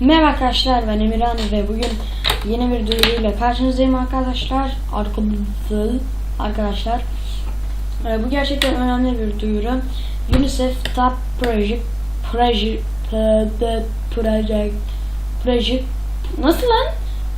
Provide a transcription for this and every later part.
Merhaba arkadaşlar ben Emirhan ve bugün yeni bir duyuruyla karşınızdayım arkadaşlar. Arkadaşlar. Arkadaşlar. Ee, Bu gerçekten önemli bir duyuru. UNICEF Top Project Project Project Project Nasıl lan?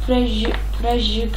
Project Project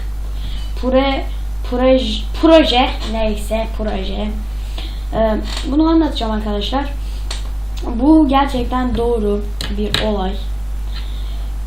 Proje Proje Proje neyse proje. Ee, Bunu anlatacağım arkadaşlar. Bu gerçekten doğru bir olay.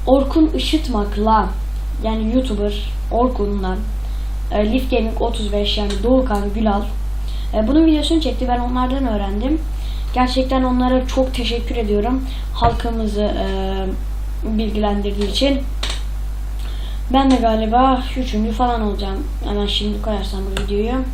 Orkun Işıtmak'la yani YouTuber Orkun'la e, Leaf Gaming 35 yani Doğukan Gülal e, bunun videosunu çekti. Ben onlardan öğrendim. Gerçekten onlara çok teşekkür ediyorum. Halkımızı e, bilgilendirdiği için. Ben de galiba üçüncü falan olacağım. Hemen şimdi koyarsam bu videoyu.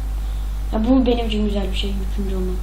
Ya bu benim için güzel bir şey. Üçüncü olmak.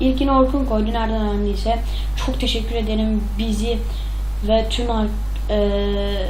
İlkini Orkun koydu. Nereden öğrendiyse. Çok teşekkür ederim. Bizi ve tüm eee,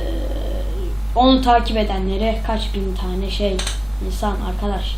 onu takip edenleri kaç bin tane şey insan arkadaş.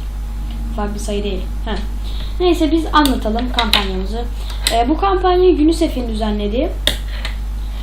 Bir sayı değil. Heh. Neyse biz anlatalım kampanyamızı. Eee, bu kampanyayı UNICEF'in düzenlediği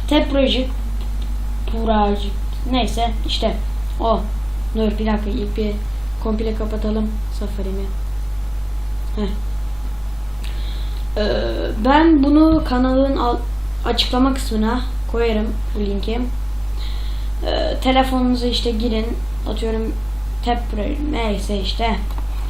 TEP Project Project neyse işte o. Dur bir dakika ilk bir komple kapatalım Safari'mi. Heh. Ee, ben bunu kanalın al- açıklama kısmına koyarım linki. Ee, telefonunuza işte girin. Atıyorum tap neyse işte.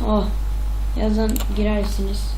O yazın girersiniz.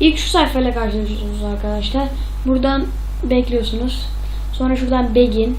İlk şu sayfayla karşılaşıyorsunuz arkadaşlar. Buradan bekliyorsunuz. Sonra şuradan begin.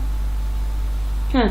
Heh.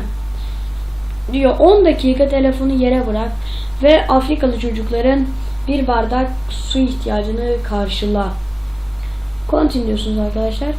Diyor 10 dakika telefonu yere bırak ve Afrikalı çocukların bir bardak su ihtiyacını karşıla. Continue diyorsunuz arkadaşlar.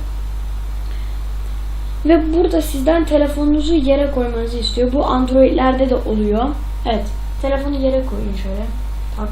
Ve burada sizden telefonunuzu yere koymanızı istiyor. Bu Android'lerde de oluyor. Evet. Telefonu yere koyun şöyle. Tak.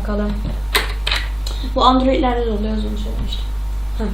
Bakalım. Bu Android'lerde de oluyor az önce söylemiştim. Heh.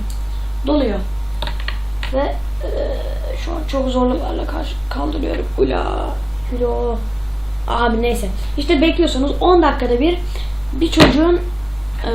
Doluyor. Ve eee, şu an çok zorluklarla kaldırıyorum. Ula. Kilo. Abi neyse. İşte bekliyorsunuz 10 dakikada bir bir çocuğun e,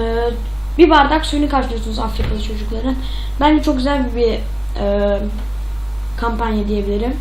bir bardak suyunu karşılıyorsunuz Afrikalı çocukların. Bence çok güzel bir e, kampanya diyebilirim.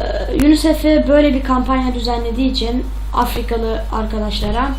E, UNICEF'e böyle bir kampanya düzenlediği için Afrikalı arkadaşlara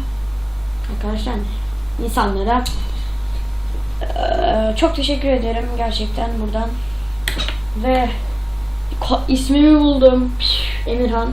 arkadaşlar insanlara e, çok teşekkür ederim gerçekten buradan ve ismimi buldum Emirhan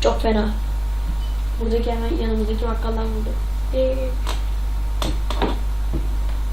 çok fena. Buradaki hemen yanımızdaki bakkaldan buldum. Ee,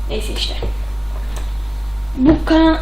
Neyse işte. Bu kanal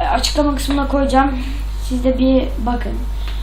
açıklama kısmına koyacağım. Siz de bir bakın.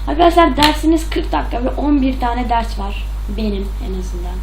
Arkadaşlar dersiniz 40 dakika ve 11 tane ders var. Benim en azından.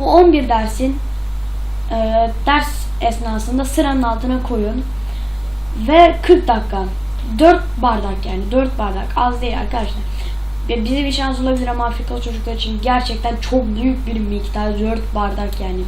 O 11 dersin e, ders esnasında sıranın altına koyun. Ve 40 dakika. 4 bardak yani 4 bardak az değil arkadaşlar. Ve bize bir şans olabilir ama Afrikalı çocuklar için gerçekten çok büyük bir miktar 4 bardak yani.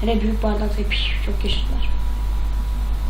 Hele büyük bardak da piş, çok yaşlılar.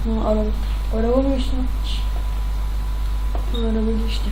Ha, araba. Araba mı işte? Ha, araba işte.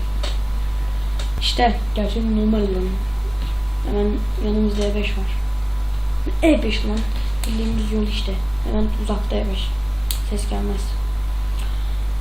İşte gerçekten normal yani. Hemen yanımızda E5 var. E5 lan. Bildiğimiz yol işte. Hemen uzakta E5. Ses gelmez.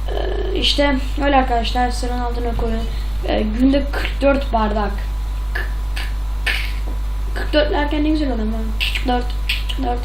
Ee, işte öyle arkadaşlar sıranın altına koyun. Ee, günde 44 bardak. 44 derken ne güzel olur lan. 44 44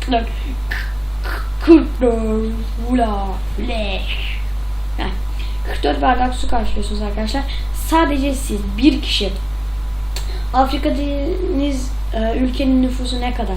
44 44 Ula leş. Heh, 44 bardak su karşılıyorsunuz arkadaşlar. Sadece siz bir kişi Afrika dediğiniz e, ülkenin nüfusu ne kadar?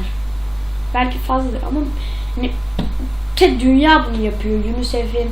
Belki fazladır ama hani, te dünya bunu yapıyor. UNICEF'in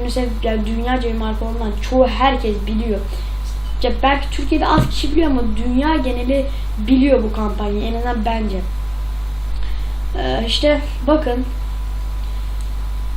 UNICEF yani dünyaca bir marka olan çoğu herkes biliyor. Ya belki Türkiye'de az kişi biliyor ama dünya geneli biliyor bu kampanyayı. En azından bence. Ee, işte bakın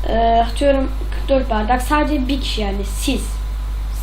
ee, atıyorum 44 bardak. Sadece bir kişi yani siz.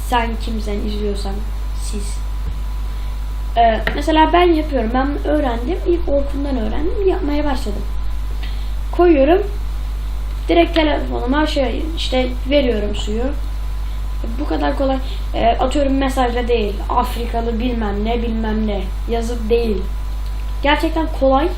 Sen kimsen izliyorsan siz. Ee, mesela ben yapıyorum. Ben öğrendim. İlk Orkun'dan öğrendim. Yapmaya başladım. Koyuyorum. Direkt telefonuma şey işte veriyorum suyu. Bu kadar kolay. Ee, atıyorum mesajla değil. Afrikalı bilmem ne bilmem ne. Yazıp değil. Gerçekten kolay.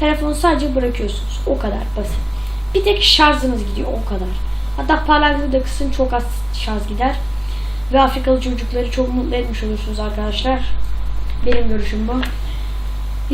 Telefonu sadece bırakıyorsunuz. O kadar basit Bir tek şarjınız gidiyor o kadar. Hatta parlaklığı da kısın çok az şarj gider. Ve Afrikalı çocukları çok mutlu etmiş olursunuz arkadaşlar. Benim görüşüm bu.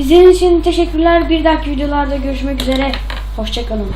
İzlediğiniz için teşekkürler. Bir dahaki videolarda görüşmek üzere. Hoşçakalın.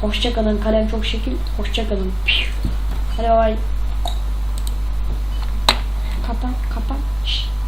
Hoşçakalın. Kalem çok şekil. Hoşçakalın. Hadi bay. Kapan kapan. Şşt.